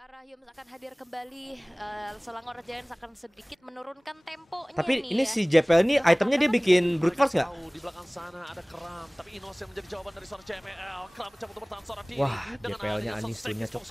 Kak Rahyum akan hadir kembali. Uh, Selangor Giants akan sedikit menurunkan temponya Tapi nih ini ya. si JPL ini itemnya dia bikin brute force nggak? Di belakang sana ada Kram, tapi Inos yang menjadi jawaban dari seorang CML. Kram mencoba untuk bertahan seorang diri. Wah, Dengan JPL-nya anjing stunnya, Cok.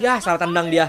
Ya, salah tendang dia.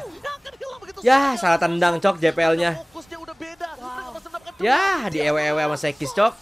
Ya, salah tendang cok JPL-nya. Fokusnya udah beda. Mereka masih mendapatkan Ya, di ewe-ewe sama Sekis cok.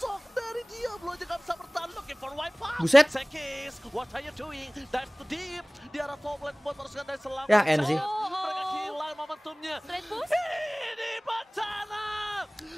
Buset. Sekis, what are you doing? Dive to deep. Di arah top lane buat pasukan dari Selangor. Ya, end sih. Mereka kehilangan momentumnya. Ini bencana.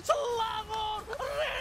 Selangor.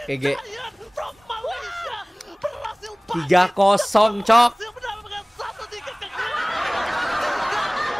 Giant from Malaysia. Berhasil Tiga kosong cok.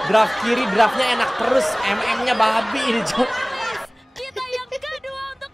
Draft kiri, draftnya enak terus. MM-nya babi ini cok. Kita yang kedua untuk.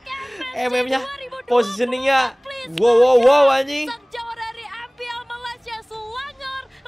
MM-nya, 2020. positioningnya. Wow, wow, wow anjing.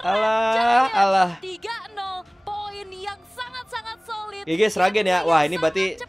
Alah, alah. 3-0. Poin yang sangat-sangat solid. GG Sragen ya. Wah, ini berarti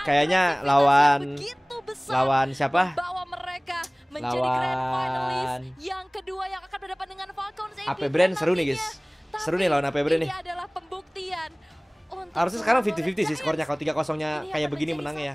kayaknya lawan-. Lawan siapa? Bawa mereka menjadi grand finalist Lawan yang kedua yang akan berhadapan dengan Falcons. AP Brand seru nih, guys. Seru nih lawan AP Brand nih. Harusnya sekarang Selangor 50-50 sih skornya kalau 3-0-nya Ini kayak begini menangnya ya.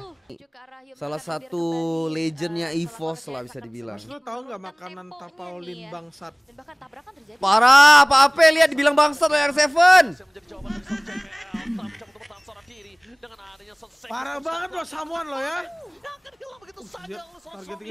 Salah satu legendnya EVOS lah bisa dibilang. Mas lu tahu nggak makanan tapaulin ya. bangsat? Dan bahkan tabrakan terjadi. Parah, Pak Ape lihat dibilang bangsat oleh R7. yang menjadi jawaban dari seorang CML. Kram mencoba untuk bertahan seorang diri. Dengan adanya satu Sekis Parah banget lo samuan lo ya.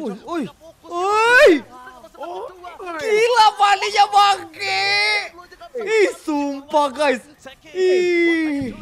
Uy, uy. Uy. Oh. Gila paninya bangke. Ih, sumpah guys. Ih.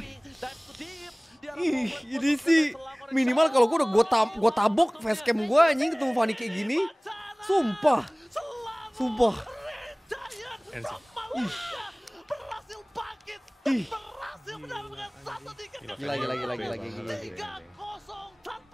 Ih, ini sih minimal kalau gue udah gue tab gue tabok facecam gue anjing ketemu Fanny kayak gini. Sumpah, sumpah. Ih. berhasil mendapatkan satu tiket Gila, gila, gila, gila, gila, gila.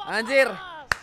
Anjir.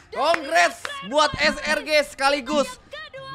Congrats buat SRG sekaligus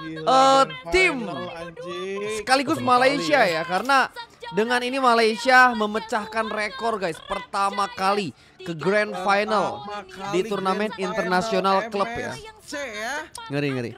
Eh, grand tim. sekaligus Malaysia ya karena dengan ini Malaysia memecahkan rekor guys pertama kali ke grand final di turnamen internasional klub ya. Ya. Ngeri ngeri.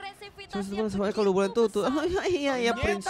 Terus terus soalnya kalau bulan tuh tuh iya iya Prince.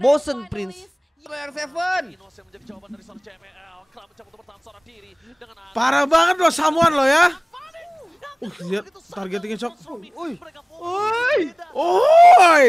Bosen Prince. R7. Inos yang dengan Parah banget lo samuan lo ya. Uh, lihat targetingnya cok. Oi. Oi.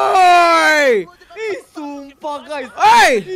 Oi. Ih, sumpah guys. Oi. Ih,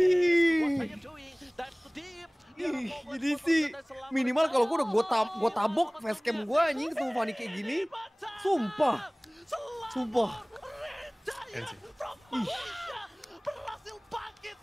Ih, ini sih minimal kalau gue udah gue tab gue tabok facecam gue anjing ketemu Fanny kayak gini. Sumpah. Sumpah.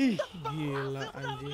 Ih. Gila anjing.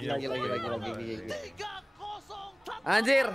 Gila gila gila gila gila gila. Anjir.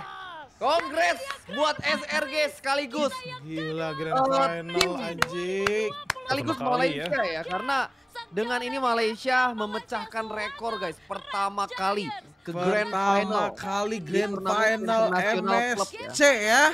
Congrats buat SRG sekaligus Gila grand final anjing. sekaligus Malaysia ya karena dengan ini Malaysia memecahkan rekor guys pertama kali ke grand Pertama final. kali Di grand final internasional klub ya. MSC ya.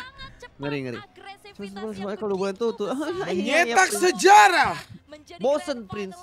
Ngeri ngeri. Terus soalnya kalau bulan tuh tuh iya, iya, Nyetak Prince. sejarah. Bosen, Prince.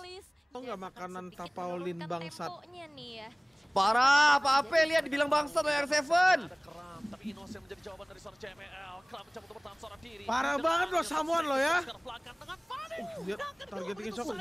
Tau nggak makanan tapaulin bangsat? ya. Parah, Pak Ape lihat dibilang bangsat oleh R7. Ada Kram, tapi Inos yang menjadi jawaban dari seorang CML. Kram mencoba untuk bertahan seorang diri. Parah banget lo adanya samuan lo ya. sekarang belakang dengan Fanny. Lihat targetingnya Uy. seorang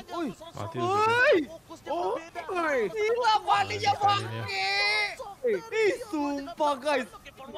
Mati oi. Gila paninya bangke. Ih, sumpah guys.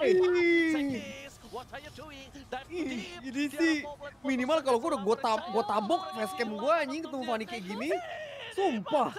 Ih. Sekis, what are you doing? Dive Ih, deep. ini sih minimal kalau gue udah gue tab gue tabok facecam gue anjing ketemu Fanny kayak gini. Sumpah,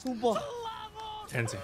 sumpah. End sih.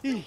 Ih,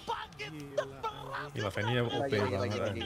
Gila, Fanny OP banget anjing.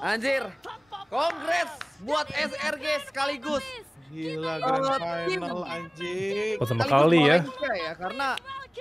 Anjir. Congrats buat SRG sekaligus Gila grand final anjing. Pertama kali ya. Malaysia ya karena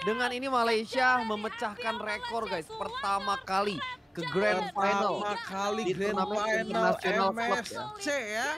dengan ini Malaysia memecahkan rekor guys pertama kali ke grand final Pertama kali Di grand turnamen final internasional klub ya. MSC ya.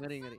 ngeri ngeri